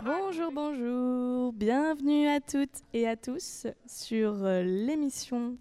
Bonjour, bonjour, bienvenue à toutes et à tous sur euh, l'émission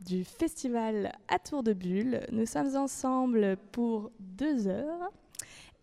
du festival à Tour de Bulle. Nous sommes ensemble pour deux heures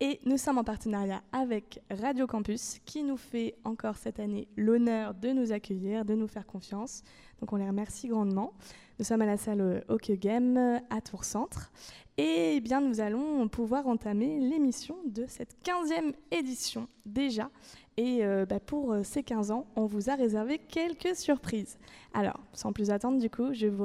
et nous sommes en partenariat avec Radio Campus qui nous fait encore cette année l'honneur de nous accueillir, de nous faire confiance. Donc on les remercie grandement. Nous sommes à la salle Hockey Game à Tour Centre et eh bien nous allons pouvoir entamer l'émission de cette 15e édition déjà. Et euh, bah, pour euh, ces 15 ans, on vous a réservé quelques surprises. Alors, sans plus attendre, du coup, je vous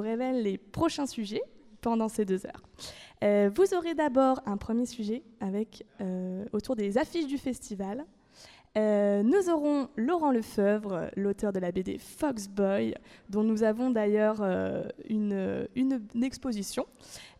révèle les prochains sujets pendant ces deux heures. Euh, vous aurez d'abord un premier sujet autour des affiches du festival. Nous aurons Laurent Lefebvre, l'auteur de la BD Foxboy, dont nous avons d'ailleurs une, une, exposition.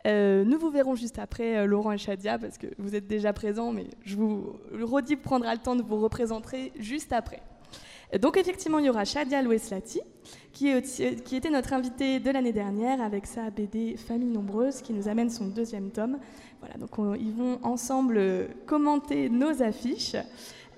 Euh, nous vous verrons juste après, euh, Laurent et Shadia, parce que vous êtes déjà présents, mais je vous redis prendra le temps de vous représenter juste après. Donc effectivement, il y aura Shadia Loueslati, qui, qui était notre invitée de l'année dernière avec sa BD Famille nombreuse, qui nous amène son deuxième tome. Voilà, donc ils vont ensemble commenter nos affiches.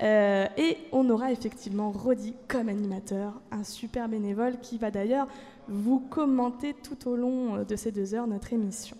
Euh, et on aura effectivement Rodi comme animateur, un super bénévole qui va d'ailleurs vous commenter tout au long de ces deux heures notre émission.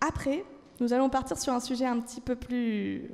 Après, nous allons partir sur un sujet un petit peu plus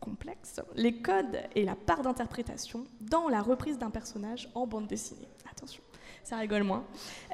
complexe, les codes et la part d'interprétation dans la reprise d'un personnage en bande dessinée. Attention, ça rigole moins.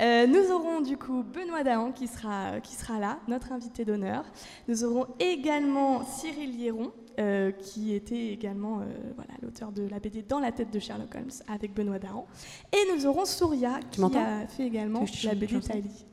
Euh, nous aurons du coup Benoît Dahan qui sera, qui sera là, notre invité d'honneur. Nous aurons également Cyril Hieron, euh, qui était également euh, voilà, l'auteur de la BD Dans la tête de Sherlock Holmes avec Benoît Dahan. Et nous aurons Souria, qui a fait également la BD Tali.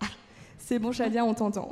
C'est bon, Shadia, on t'entend.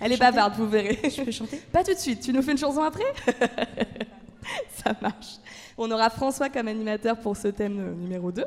Elle est bavarde, vous verrez. Je peux chanter Pas tout de suite. Tu nous fais une chanson après Ça marche. On aura François comme animateur pour ce thème euh, numéro 2.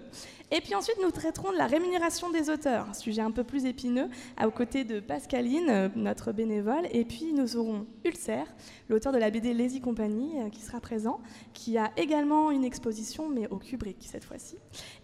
Et puis ensuite, nous traiterons de la rémunération des auteurs, un sujet un peu plus épineux, aux côtés de Pascaline, euh, notre bénévole. Et puis nous aurons Ulcer, l'auteur de la BD Lazy Company, euh, qui sera présent, qui a également une exposition, mais au Kubrick cette fois-ci.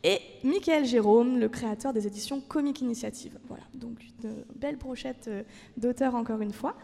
Et Michael Jérôme, le créateur des éditions Comic Initiative. Voilà, donc une belle brochette d'auteurs encore une fois.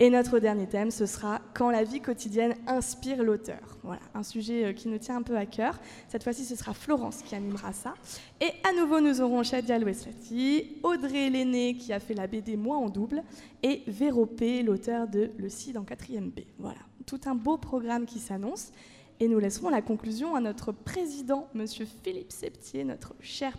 Et notre dernier thème, ce sera Quand la vie quotidienne inspire l'auteur. Voilà, un sujet euh, qui nous tient un peu à cœur. Cette fois-ci, ce sera Florence qui animera ça. Et à nouveau, nous aurons Shadia Loueslati, Audrey Lenné qui a fait la BD Moi en double, et Véro l'auteur de Le CID en 4e B. Voilà, tout un beau programme qui s'annonce. Et nous laisserons la conclusion à notre président, Monsieur Philippe Septier, notre cher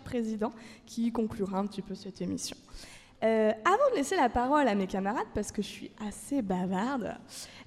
président, qui conclura un petit peu cette émission. Euh, avant de laisser la parole à mes camarades, parce que je suis assez bavarde,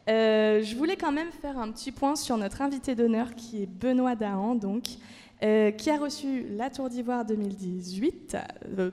euh, je voulais quand même faire un petit point sur notre invité d'honneur qui est Benoît Dahan, donc, euh, qui a reçu la Tour d'Ivoire 2018,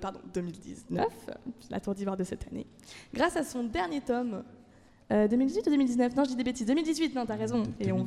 pardon, 2019, la Tour d'Ivoire de cette année, grâce à son dernier tome 2018 euh, ou 2019 Non, je dis des bêtises. 2018, non, t'as raison. 2018, Et on...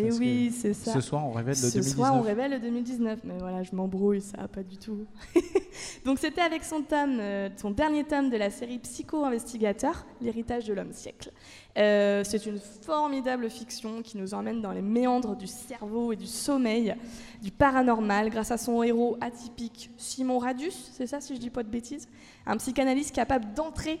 Mais oui, c'est ça. Ce soir, on révèle le 2019. Ce soir, on révèle le 2019. Mais voilà, je m'embrouille, ça pas du tout. Donc, c'était avec son tome, euh, son dernier tome de la série Psycho-investigateur, l'héritage de l'homme siècle. Euh, c'est une formidable fiction qui nous emmène dans les méandres du cerveau et du sommeil, du paranormal, grâce à son héros atypique, Simon Radius, c'est ça si je dis pas de bêtises? Un psychanalyste capable d'entrer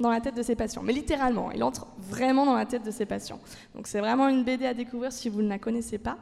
dans la tête de ses patients, mais littéralement, il entre vraiment dans la tête de ses patients. Donc c'est vraiment une BD à découvrir si vous ne la connaissez pas.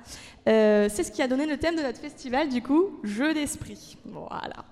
Euh, c'est ce qui a donné le thème de notre festival, du coup, jeu d'esprit. Voilà.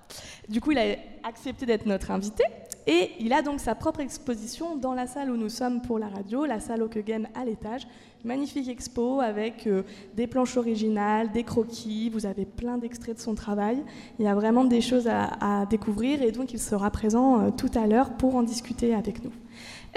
Du coup, il a accepté d'être notre invité et il a donc sa propre exposition dans la salle où nous sommes pour la radio, la salle Game à l'étage. Magnifique expo avec euh, des planches originales, des croquis, vous avez plein d'extraits de son travail. Il y a vraiment des choses à, découvrir et donc il sera présent euh, tout à l'heure pour en discuter avec nous.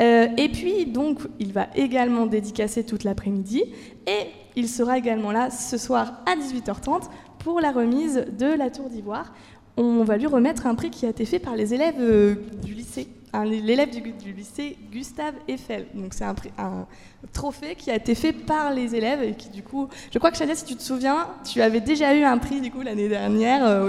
Euh, et puis, donc, il va également dédicacer toute l'après-midi et il sera également là ce soir à 18h30 pour la remise de la Tour d'Ivoire on va lui remettre un prix qui a été fait par les élèves euh, du lycée, l'élève du, lycée Gustave Eiffel. Donc c'est un, trophée qui a été fait par les élèves et qui du coup, je crois que Chadia, si tu te souviens, tu avais déjà eu un prix du coup l'année dernière euh,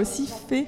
aussi fait.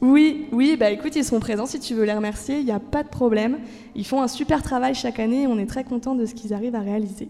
Oui, oui, bah écoute, ils sont présents si tu veux les remercier, il n'y a pas de problème. Ils font un super travail chaque année, on est très content de ce qu'ils arrivent à réaliser.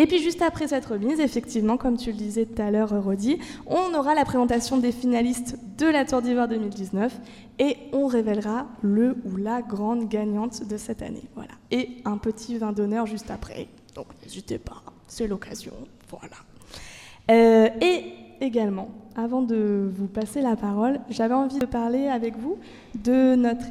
Et puis juste après cette remise, effectivement, comme tu le disais tout à l'heure, Rodi, on aura la présentation des finalistes de la Tour d'Ivoire 2019 et on révélera le ou la grande gagnante de cette année. Voilà. Et un petit vin d'honneur juste après. Donc n'hésitez pas, c'est l'occasion. Voilà. et également, avant de vous passer la parole, j'avais envie de parler avec vous de notre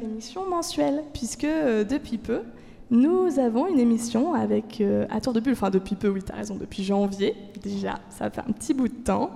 émission mensuelle, puisque depuis peu, nous avons une émission avec à tour de bulle, enfin depuis peu, oui, tu as raison, depuis janvier déjà, ça fait un petit bout de temps.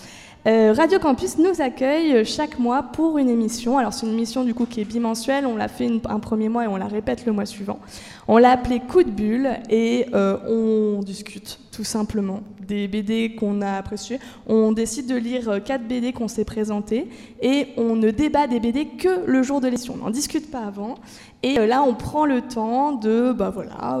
Euh, Radio Campus nous accueille chaque mois pour une émission. Alors c'est une émission du coup qui est bimensuelle. On l'a fait un premier mois et on la répète le mois suivant. On l'a appelée Coup de bulle et euh, on discute tout simplement des BD qu'on a appréciés. On décide de lire euh, quatre BD qu'on s'est présentés et on ne débat des BD que le jour de l'émission. On n'en discute pas avant. Et là on prend le temps de bah voilà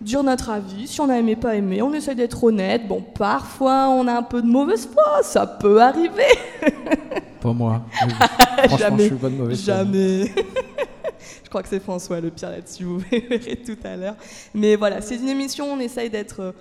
dire notre avis. Si on a aimé, pas aimé, on essaie d'être honnête. Bon, parfois, on a un peu de mauvaise foi, ça peut arriver. Pas moi. Franchement, jamais, je suis pas de mauvaise Jamais. je crois que c'est François le pire là-dessus, vous verrez tout à l'heure. Mais voilà, c'est une émission, on essaye d'être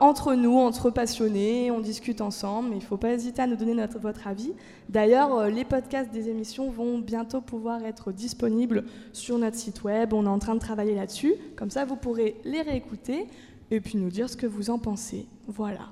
entre nous, entre passionnés, on discute ensemble, il ne faut pas hésiter à nous donner votre avis. D'ailleurs, euh, les podcasts des émissions vont bientôt pouvoir être disponibles sur notre site web, on est en train de travailler là-dessus, comme ça vous pourrez les réécouter et puis nous dire ce que vous en pensez. Voilà.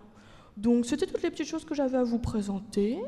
Donc c'était toutes les petites choses que j'avais à vous présenter.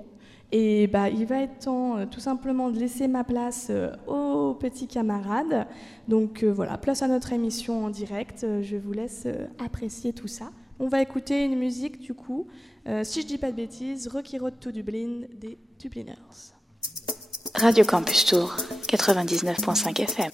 Et bah, il va être temps euh, tout simplement de laisser ma place euh, aux petits camarades. Donc euh, voilà, place à notre émission en direct. je vous laisse apprécier tout ça. On va écouter une musique du coup, si je dis pas de bêtises, Rocky Road to Dublin des Dubliners. Radio Campus Tour, 99.5 FM.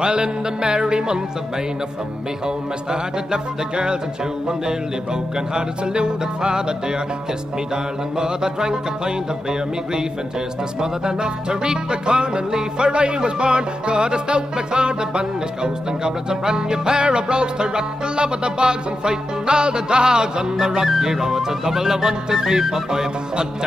Well, in the merry month of May, now from me home I started, left the girls and two, and nearly broken hearted, saluted father dear, kissed me darling mother, drank a pint of beer, me grief and tears to smothered enough to reap the corn and leaf, for I was born, got a stout McLeod, the banished ghost, and goblets, a brand new pair of brogues to rock the love of the bogs and frighten all the dogs on the rocky road. It's a double of one, two, three, four, five, up to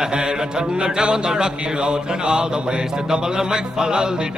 Herriton and down the rocky road, and all the ways to double and McFallaldy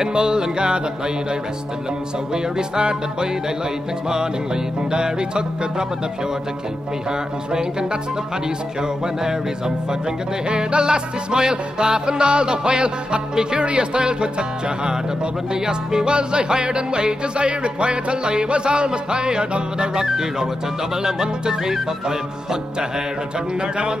In Mullingar that night I rested limbs so weary, started by daylight next morning late, and there he took a drop of the pure to keep me heart and drink, and that's the paddy's cure when there is um for drinking. They hear the lassie smile, laughing all the while. At me curious style to touch a heart above, and he asked me was I hired? And wages I required till I was almost tired of the rocky road. To double and one, two, three, four, five, hunt a hare and turn them down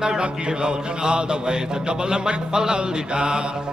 the rocky road, all the way to double and McFallaldy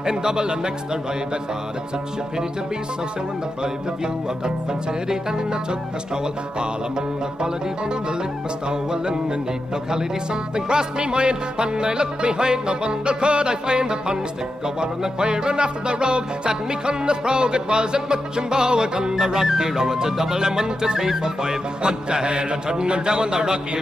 In double and next arrived, I thought it such a pity to be so soon in the private view of Dudford City. Then I took a stroll all among the quality bundle. It was stowel in a neat locality. Something crossed me mind when I looked behind. No bundle could I find upon me stick. Go on inquiring after the rogue. Said me cunna's brogue. It wasn't much in bow. On the rocky road. It's a double and one, two, three, four, five. Hunt the hare and turn them down the rocky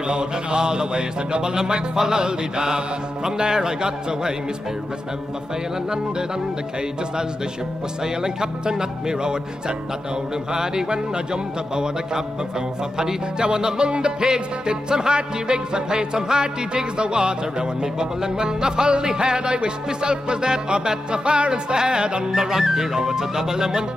road. And all the ways to double and might follow the dab. From there I got away. Me spirits never failing. Landed on the quay just as the ship was sailing. Captain at me road Said not no room hardy when I jumped aboard a cab and flew for Paddy. Down among the pigs, did some hearty rigs, I played some hearty jigs, the water round me bubbling when I fully had. I wished myself was dead or better far instead. On the rocky road, a double and one,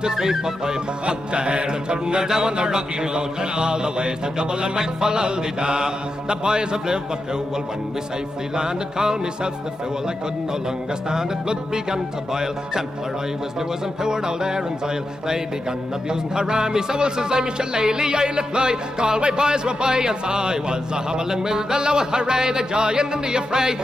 two, three, four, five. Up the hair and turn down the rocky road, and all the ways to double and make for da. The boys of Liverpool, when we safely landed, called myself the fool. I could no longer stand it, blood began to boil. Temper I was Lewis and poured all there in Zyle. They begun abusing Harami. So says I'm Shillelagh, I'll fly. Galway boys were by, and so I was a hobbling with the lower hooray, the giant in the affray.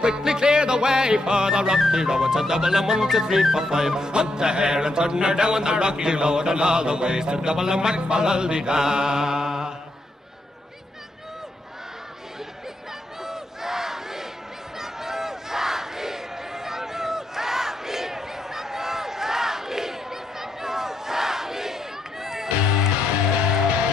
Quickly clear the way for the rocky road. A double and one, two, three, four, five. Hunt the hare and turn her down the rocky road, and all the ways to double and da.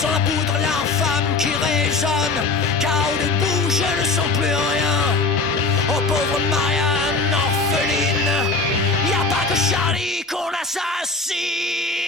Sans la poudre, l'infâme qui résonne. Chaos debout, je ne sens plus rien. Oh pauvre Marianne, orpheline, y a pas que Charlie qu'on assassine.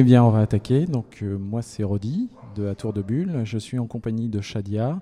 Eh bien, on va attaquer. Donc, euh, moi, c'est Rodi de La Tour de Bulle. Je suis en compagnie de Shadia.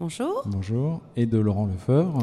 Bonjour. Bonjour. Et de Laurent Lefeur.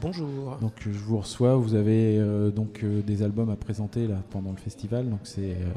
Bonjour. Donc, je vous reçois. Vous avez euh, donc euh, des albums à présenter là pendant le festival. Donc, c'est euh,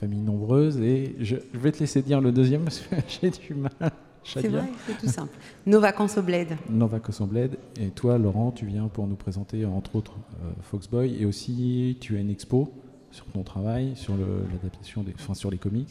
Famille Nombreuse. Et je, je vais te laisser dire le deuxième parce que j'ai du mal. C'est vrai, c'est tout simple. Nos vacances au bled. Nova Bled. Et toi, Laurent, tu viens pour nous présenter, entre autres, euh, Foxboy. Et aussi, tu as une expo sur ton travail, sur le- l'adaptation, des, enfin, sur les comics,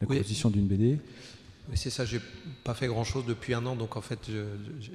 la Oui. composition d'une BD. Oui, c'est ça, j'ai pas fait grand chose depuis un an, donc en fait,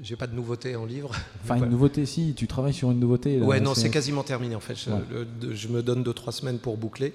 j'ai pas de nouveauté en livre. Enfin, une nouveauté, si, tu travailles sur une nouveauté. là, Ouais, non, c'est quasiment terminé en fait. Je, Ouais. le- de- je me donne 2-3 semaines pour boucler.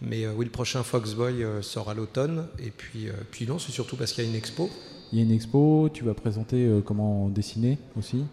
Mais euh, oui, le prochain Foxboy euh, sort à l'automne. Et puis, euh, puis non, c'est surtout parce qu'il y a une expo. Il y a une expo, tu vas présenter euh, comment dessiner aussi.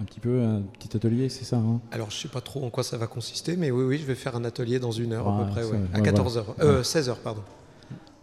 Un petit peu, un petit atelier, c'est ça hein Alors, je sais pas trop en quoi ça va consister, mais oui, oui, je vais faire un atelier dans une heure à peu près, ça, ouais. à ouais, 14h. voilà. Euh, Ouais. 16h, pardon.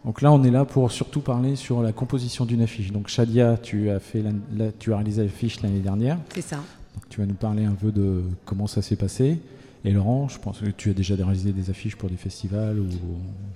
Donc là, on est là pour surtout parler sur la composition d'une affiche. Donc Shadia, tu as, fait la- la- tu as réalisé l'affiche l'année dernière. C'est ça. Donc, tu vas nous parler un peu de comment ça s'est passé. Et Laurent, je pense que tu as déjà réalisé des affiches pour des festivals ou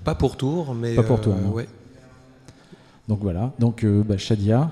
Pas pour Tours, mais. Pas pour Tours, euh, non. ouais. donc voilà. Donc euh, bah, Shadia,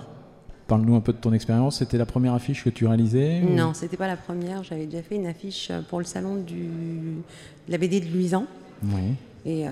parle-nous un peu de ton expérience. C'était la première affiche que tu réalisais ou- Non, c'était pas la première. J'avais déjà fait une affiche pour le salon du, de la BD de Luisan. Oui. Et euh,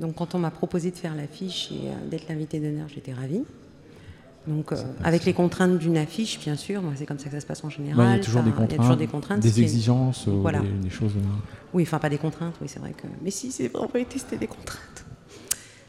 donc, quand on m'a proposé de faire l'affiche et euh, d'être l'invité d'honneur, j'étais ravie. Donc, euh, avec les contraintes d'une affiche, bien sûr, moi, c'est comme ça que ça se passe en général. Ouais, il y a toujours des contraintes, toujours des contraintes. exigences, Voilà. des, des choses. Oui, enfin pas des contraintes, oui, c'est vrai que. Mais si, c'est en réalité, c'était des contraintes.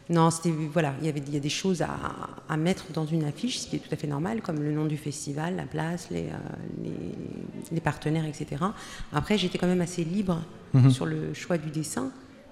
Non, c'était voilà, il y avait il y a des choses à, à mettre dans une affiche, ce qui est tout à fait normal, comme le nom du festival, la place, les, euh, les, les partenaires, etc. Après, j'étais quand même assez libre Mhm. sur le choix du dessin.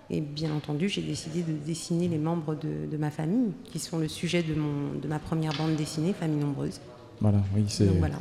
Et bien entendu, j'ai décidé de dessiner les membres de, de ma famille, qui sont le sujet de, mon, de ma première bande dessinée, Famille Nombreuse. Voilà, oui, c'est. Voilà.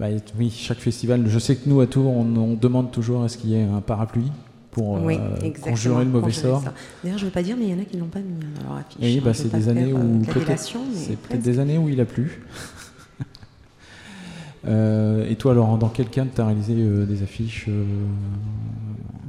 Bah, oui, chaque festival. Je sais que nous à Tours, on, on demande toujours à ce qu'il y ait un parapluie pour euh, oui, conjurer le mauvais conjurer sort. D'ailleurs, je ne veux pas dire, mais il y en a qui ne l'ont pas mis hein, dans leur affiche. Et hein. bah, c'est des années euh, où peut-être c'est des années où il a plu. Euh, et toi, Laurent, dans quel cadre tu as réalisé euh, des affiches euh,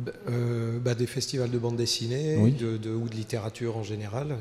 Bah, euh, bah, des festivals de bande dessinée Oui. de, de- ou de littérature en général.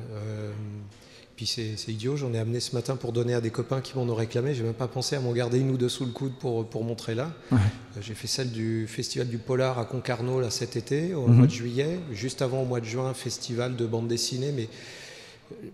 Puis c'est idiot, j'en ai amené ce matin pour donner à des copains qui m'en ont réclamé. J'ai même pas pensé à m'en garder une ou deux sous le coude pour, pour montrer là. Ouais. Euh, J'ai fait celle du Festival du Polar à Concarneau là, cet été, au Mhm. mois de juillet. Juste avant, au mois de juin, festival de bande dessinée. Mais euh,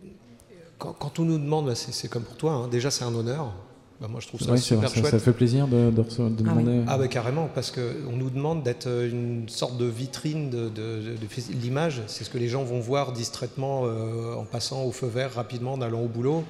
quand, quand on nous demande, bah, c'est c'est comme pour toi, hein, déjà c'est un honneur. Bah, moi je trouve ça ouais, c'est super vrai, chouette. ça fait plaisir de, de recevoir- de Ah oui. demander. Ah bah carrément, parce qu'on nous demande d'être une sorte de vitrine de, de- de- de fes- l'image. C'est ce que les gens vont voir distraitement euh, en passant au feu vert rapidement, en allant au boulot.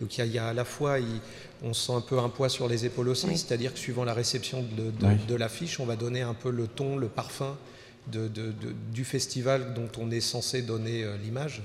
Donc il y, a- il y a à la fois, on sent un peu un poids sur les épaules aussi, Oui. c'est-à-dire que suivant la réception de, de- Oui. de l'affiche, on va donner un peu le ton, le parfum de- de- de- du festival dont on est censé donner euh, l'image.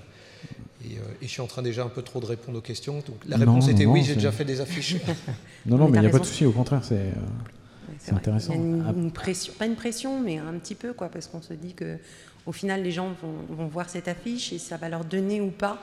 Et, euh, et je suis en train déjà un peu trop de répondre aux questions. Donc la réponse non, était non, oui, j'ai déjà fait des affiches. Non, non, Mais mais il n'y a pas de souci, au contraire, c'est. euh, Ouais, intéressant. Il y a une, une pression, pas une pression, mais un petit peu, quoi, parce qu'on se dit que au final, les gens vont, vont voir cette affiche et ça va leur donner ou pas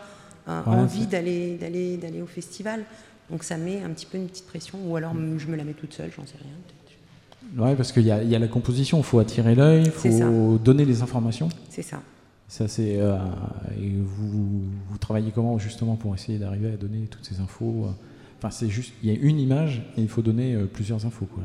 euh, Ouais, envie d'aller, d'aller, d'aller au festival. Donc ça met un petit peu une petite pression, ou alors m- je me la mets toute seule, j'en sais rien. Ouais, parce qu'il y, a- il y a la composition, il faut attirer l'œil, il faut donner les informations. C'est ça. Ça, c'est. euh, et vous, vous travaillez comment justement pour essayer d'arriver à donner toutes ces infos euh, Enfin, c'est juste. Il y a une image et il faut donner euh, plusieurs infos. Quoi.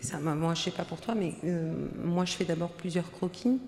C'est ça. Moi, je sais pas pour toi, mais moi, je fais d'abord plusieurs croquis.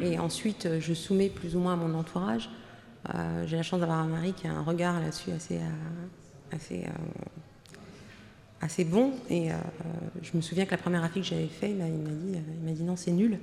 Et ensuite, je soumets plus ou moins à mon entourage. J'ai la chance d'avoir un mari qui a un regard là-dessus assez, assez, assez bon. Et je me souviens que la première affiche que j'avais faite, il m'a dit, il m'a dit non, c'est nul.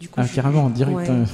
Du coup, Ah, je- carrément, direct. Ouais. euh,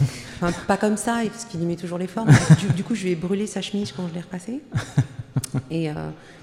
Enfin, pas comme ça, parce qu'il y met toujours les formes. du, du coup, je lui ai brûlé sa chemise quand je l'ai repassée. Et euh,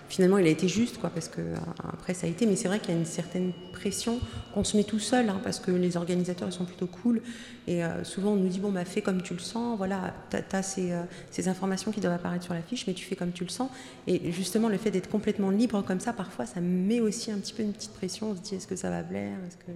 finalement, il a été juste, quoi, parce que euh, après, ça a été. Mais c'est vrai qu'il y a une certaine pression qu'on se met tout seul, hein, parce que les organisateurs, ils sont plutôt cool. Et euh, souvent, on nous dit, bon, bah, fais comme tu le sens. Voilà, tu as, ces, ces informations qui doivent apparaître sur la fiche, mais tu fais comme tu le sens. Et justement, le fait d'être complètement libre comme ça, parfois, ça met aussi un petit peu une petite pression. On se dit, est-ce que ça va plaire? Est-ce que,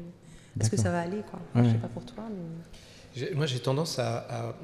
est-ce que ça va aller quoi? Ouais. Je sais pas pour toi, mais... Moi, j'ai tendance à, à-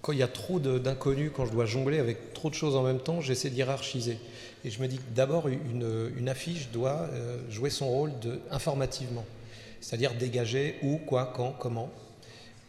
quand il y a trop d'inconnus, quand je dois jongler avec trop de choses en même temps, j'essaie de hiérarchiser. Et je me dis que d'abord, une, une affiche doit euh, jouer son rôle de, informativement, c'est-à-dire dégager où, quoi, quand, comment.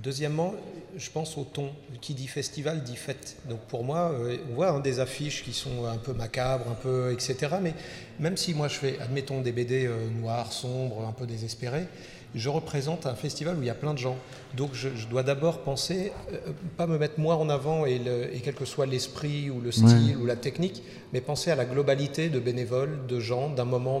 Deuxièmement, je pense au ton. Qui dit festival dit fête. Donc pour moi, euh, on voit hein, des affiches qui sont un peu macabres, un peu etc. Mais même si moi je fais, admettons, des BD euh, noirs, sombres, un peu désespérés, je représente un festival où il y a plein de gens. Donc je, dois d'abord penser, euh, pas me mettre moi en avant et, quel que soit l'esprit ou le style ou la technique, mais penser à la globalité de bénévoles, de gens, d'un moment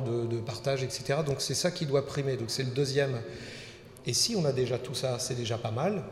de, de, partage, etc. Donc c'est ça qui doit primer. Donc c'est le deuxième. Et si on a déjà tout ça, c'est déjà pas mal.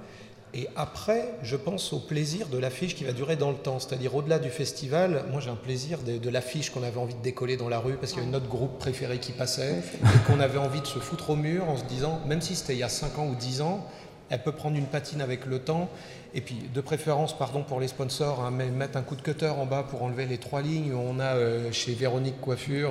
Et après, je pense au plaisir de l'affiche qui va durer dans le temps. C'est-à-dire, au-delà du festival, moi j'ai un plaisir de, l'affiche qu'on avait envie de décoller dans la rue parce qu'il y avait notre groupe préféré qui passait et qu'on avait envie de se foutre au mur en se disant, même si c'était il y a 5 ans ou 10 ans, elle peut prendre une patine avec le temps. Et puis, de préférence, pardon pour les sponsors, hein, mettre un coup de cutter en bas pour enlever les trois lignes. On a euh, chez Véronique Coiffure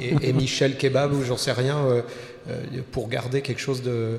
et, euh, Michel Kebab, ou j'en sais rien, euh, pour garder quelque chose de,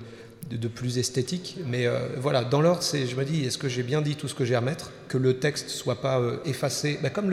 de, plus esthétique. Mais euh, voilà, dans l'ordre, je me dis, est-ce que j'ai bien dit tout ce que j'ai à mettre? Que le texte soit pas euh, effacé bah, Comme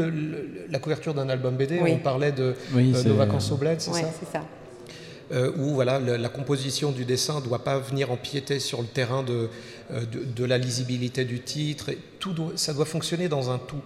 la couverture d'un album BD, on parlait de euh, nos vacances au bled, c'est ça? c'est ça. où voilà, la, composition du dessin ne doit pas venir empiéter sur le terrain de, de, la lisibilité du titre. Tout ça doit fonctionner dans un tout.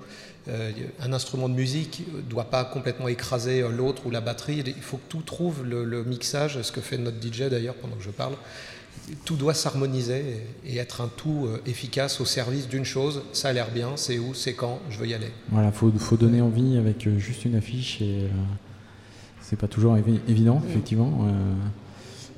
un instrument de musique ne doit pas complètement écraser l'autre ou la batterie. Il faut que tout trouve le, mixage, ce que fait notre DJ d'ailleurs pendant que je parle, tout doit s'harmoniser et être un tout euh, efficace au service d'une chose. Ça a l'air bien, c'est où, c'est quand, je veux y aller. Voilà, il faut, donner envie avec euh, juste une affiche et euh, c'est pas toujours évident, effectivement.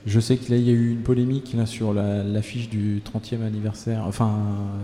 je sais qu'il y a eu une polémique là, sur l'affiche du 30e anniversaire, enfin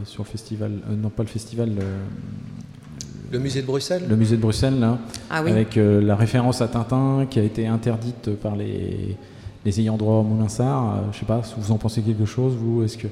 sur le festival, non pas le festival. le musée de Bruxelles Le musée de Bruxelles, là, ah avec la référence à Tintin qui a été interdite par les, les ayants droit au Moulinsart, euh, je sais pas, si vous en pensez quelque chose, vous, est-ce que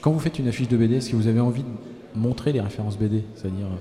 quand vous faites une affiche de BD, est-ce que vous avez envie de montrer les références BD, c'est-à-dire euh,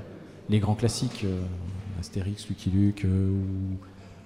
les grands classiques, euh, Astérix, Lucky Luke, ou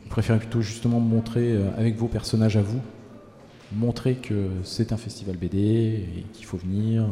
vous préférez plutôt justement montrer avec vos personnages à vous, montrer que c'est un festival BD et qu'il faut venir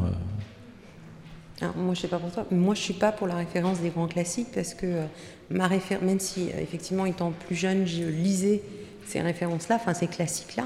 moi, je sais pas pour toi. Moi, je suis pas pour la référence des grands classiques parce que ma référence, même si effectivement étant plus jeune, je lisais ces références-là, enfin ces classiques-là.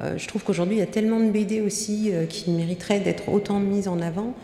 Euh, je trouve qu'aujourd'hui, il y a tellement de BD aussi euh, qui mériteraient d'être autant mises en avant.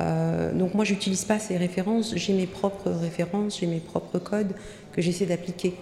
Euh, donc moi, j'utilise pas ces références. J'ai mes propres références, j'ai mes propres codes que j'essaie d'appliquer.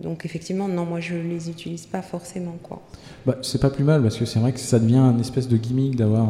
Donc effectivement, non, moi, je les utilise pas forcément. Quoi. Bah, c'est pas plus mal parce que c'est vrai que ça devient une espèce de gimmick d'avoir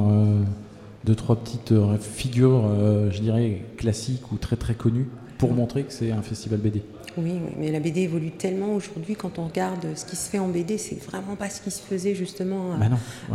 deux, trois petites figures, je dirais, classiques ou très très connues pour montrer que c'est un festival BD. Oui, mais la BD évolue tellement aujourd'hui. Quand on regarde ce qui se fait en BD, c'est vraiment pas ce qui se faisait justement bah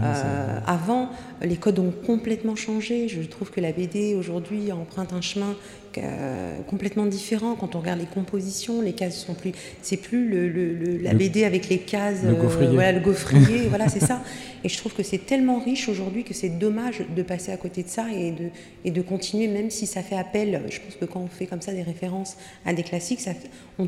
euh, avant. Les codes ont complètement changé. Je trouve que la BD aujourd'hui emprunte un chemin euh, complètement différent. Quand on regarde les compositions, les cases sont plus. C'est plus le, la BD avec les cases. Le gaufrier. Euh, voilà, le gaufrier. voilà, c'est ça. Et je trouve que c'est tellement riche aujourd'hui que c'est dommage de passer à côté de ça et de, et de continuer, même si ça fait appel. Je pense que quand on fait comme ça des références à des classiques, ça, on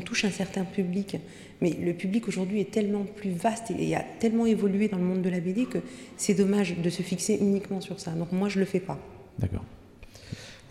touche un certain public. Mais le public aujourd'hui est tellement plus vaste et a tellement évolué dans le monde de la BD que c'est dommage de se fixer uniquement sur ça. Donc moi, je le fais pas. D'accord.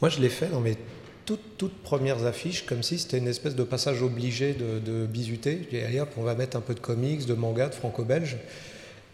Moi, je l'ai fait dans mes toutes, premières affiches, comme si c'était une espèce de passage obligé de, de bisuter. allez hop, on va mettre un peu de comics, de manga, de franco-belge.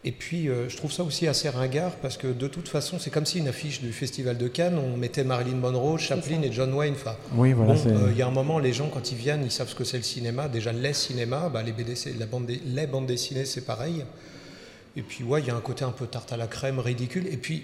Et puis, euh, je trouve ça aussi assez ringard parce que de toute façon, c'est comme si une affiche du Festival de Cannes, on mettait Marilyn Monroe, Chaplin et John Wayne. Enfin, oui, voilà. Euh, il y a un moment, les gens, quand ils viennent, ils savent ce que c'est le cinéma. Déjà, les cinémas, bah, les, BD, la bande les bandes dessinées, c'est pareil. Et puis, ouais, il y a un côté un peu tarte à la crème, ridicule. Et puis,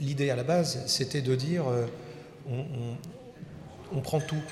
l'idée à la base, c'était de dire euh, on, on prend tout.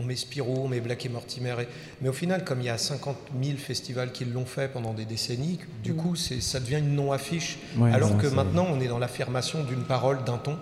On met Spirou, on met Black et Mortimer. Mais au final, comme il y a 50 000 festivals qui l'ont fait pendant des décennies, du mm. coup, ça devient une non-affiche. alors que maintenant, on est dans l'affirmation d'une parole, d'un ton.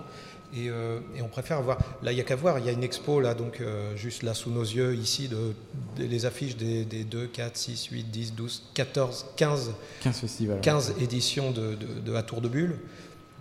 Euh, et, on préfère avoir. Là, il n'y a qu'à voir, il y a une expo, là, donc euh, juste là sous nos yeux, ici, de, les affiches des, 2, 4, 6, 8, 10, 12, 14, 15, 15 festivals. 15 éditions de, de, À Tour de Bulle.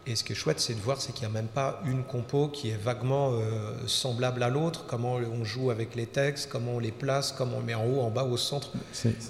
Et ce qui est chouette, c'est de voir, c'est qu'il n'y a même pas une compo qui est vaguement euh, semblable à l'autre, comment on joue avec les textes, comment on les place, comment on met en haut, en bas, au centre.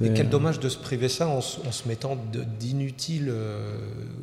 Et quel dommage de se priver ça en, se mettant d'inutiles euh,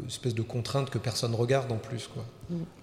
espèces de contraintes que personne regarde en plus. Quoi.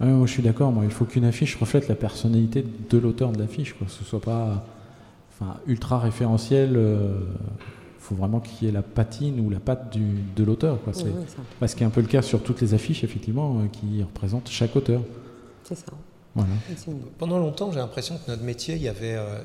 moi, je suis d'accord, moi, il faut qu'une affiche reflète la personnalité de l'auteur de l'affiche, que ce soit pas enfin, ultra référentiel. Euh, faut vraiment qu'il y ait la patine ou la patte du, de l'auteur. Quoi. C'est, ce qui est un peu le cas sur toutes les affiches, effectivement, euh, qui représentent chaque auteur. C'est ça. Pendant longtemps, j'ai l'impression que notre métier, il y avait, euh,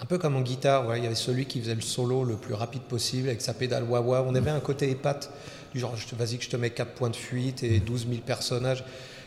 un peu comme en guitare, il y avait celui qui faisait le solo le plus rapide possible avec sa pédale wah-wah. On avait un côté épate, du genre, vas-y que je te mets 4 points de fuite et 12 000 personnages.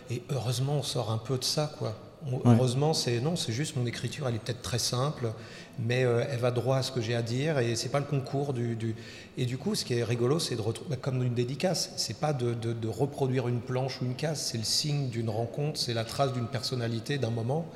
Et heureusement, on sort un peu de ça, quoi. Heureusement, c'est non, c'est juste mon écriture, elle est peut-être très simple, mais euh, elle va droit à ce que j'ai à dire et c'est pas le concours du, du, Et du coup, ce qui est rigolo, c'est de retrouver, bah, comme une dédicace, c'est pas de, de, reproduire une planche ou une case, c'est le signe d'une rencontre, c'est la trace d'une personnalité, d'un moment.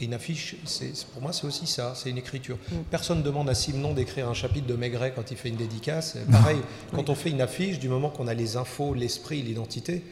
Et une affiche, c'est, pour moi, c'est aussi ça, c'est une écriture. Mm. Personne ne demande à Simon d'écrire un chapitre de Maigret quand il fait une dédicace. Pareil, quand on fait une affiche, du moment qu'on a les infos, l'esprit, l'identité,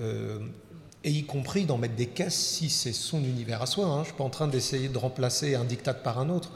euh, et y compris d'en mettre des caisses si c'est son univers à soi. Hein. Je ne suis pas en train d'essayer de remplacer un diktat par un autre,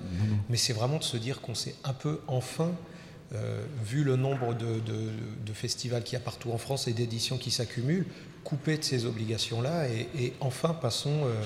mais c'est vraiment de se dire qu'on s'est un peu enfin, euh, vu le nombre de, festivals qu'il y a partout en France et d'éditions qui s'accumulent, couper de ces obligations-là et, enfin passons. Euh,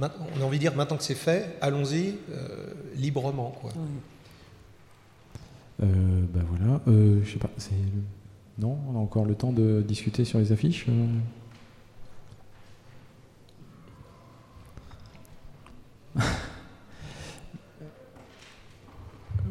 on a envie de dire maintenant que c'est fait, allons-y euh, librement. Quoi. ben voilà, je sais pas, non, on a encore le temps de discuter sur les affiches.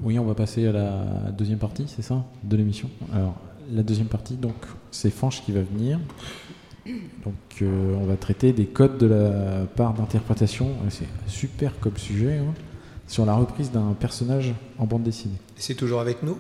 Oui, on va passer à la deuxième partie, c'est ça, de l'émission. Alors, la deuxième partie, donc, c'est Fanche qui va venir. Donc, euh, on va traiter des codes de la part d'interprétation. C'est super comme sujet. Hein, sur la reprise d'un personnage en bande dessinée. C'est toujours avec nous?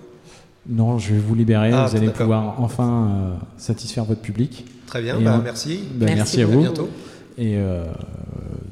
Non, je vais vous libérer. Ah, vous allez pouvoir enfin euh, satisfaire votre public. Très bien, bah, merci. Bah, merci. à vous. À bientôt. Et euh,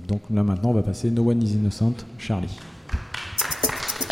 donc là maintenant, on va passer No One is Innocent, Charlie.